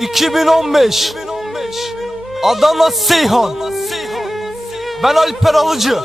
2015 Adana Seyhan. Ben Alper Alıcı.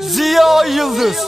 Ziya Yıldız.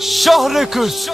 Şahre Kız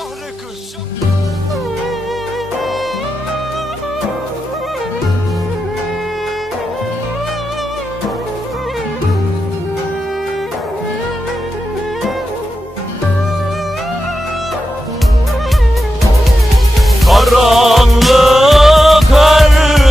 Karanlık her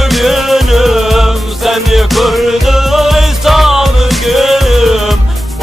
günüm. Seni kırdıysam günüm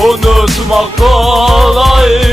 Unutmak kolay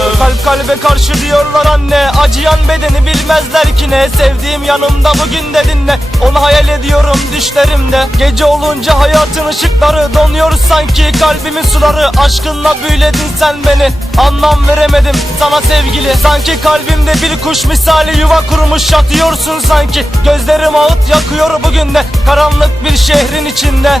kalbe karşı diyorlar anne. Acıyan bedeni bilmezler ki ne. Sevdiğim yanımda bugün de dinle. Onu hayal ediyorum düşlerimde Gece olunca hayatın ışıkları Donuyor sanki. Kalbimin suları Aşkınla büyüledin sen beni. Anlam veremedim sana sevgili. Sanki kalbimde bir kuş misali yuva kurmuş yatıyorsun sanki. Gözlerim ağıt yakıyor bugün de. Karanlık bir şehrin içinde.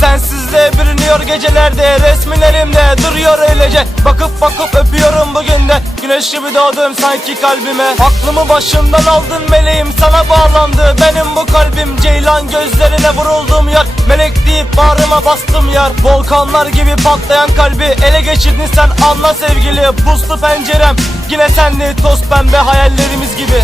Sensizliğe bürünüyor gecelerde Resmilerimde duruyor öylece. Bakıp bakıp öpüyorum bugün de Güneş gibi doğdum sanki kalbime. Aklımı başımdan aldın meleğim sana bağlandı. Benim bu kalbim ceylan gözlerine vuruldum yar Melek deyip bağrıma bastım yar. Volkanlar gibi patlayan kalbi ele geçirdin sen. Anla sevgili Puslu pencerem yine senli toz pembe hayallerimiz gibi.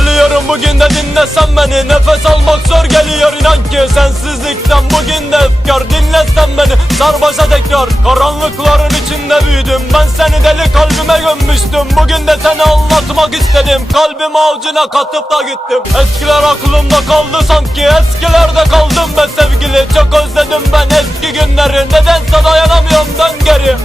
Ölüyorum bugün de dinlesen beni. Nefes almak zor geliyor inan ki. Sensizlikten bugün de efkar Dinlesen beni. Sar başa tekrar. Karanlıkların içinde büyüdüm. Ben seni deli kalbime gömmüştüm. Bugün de seni anlatmak istedim. Kalbim avucuna katıp da gittim. Eskiler aklımda kaldı sanki. Eskilerde kaldım ben sevgili. Çok özledim ben eski günleri. Nedense dayanamıyorum? Ben geri.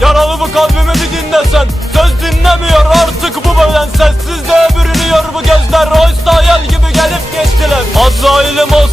Yaralı bu kalbimi bir dinlesen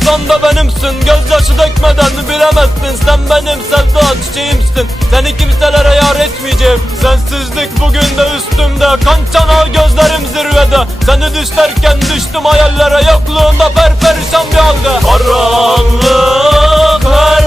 Sevdan da benimsin Gözyaşı dökmeden bilemezsin. Sen benim sevda çiçeğimsin. Seni kimselere yar etmeyeceğim. Sensizlik bugün de üstümde. Kan çanağı gözlerim zirvede. Seni düşlerken düştüm hayallere. Yokluğunda perperişan bir halde. Karanlık her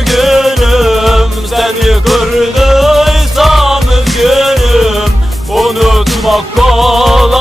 günüm. Seni kırdıysam üzgünüm Unutmak kolay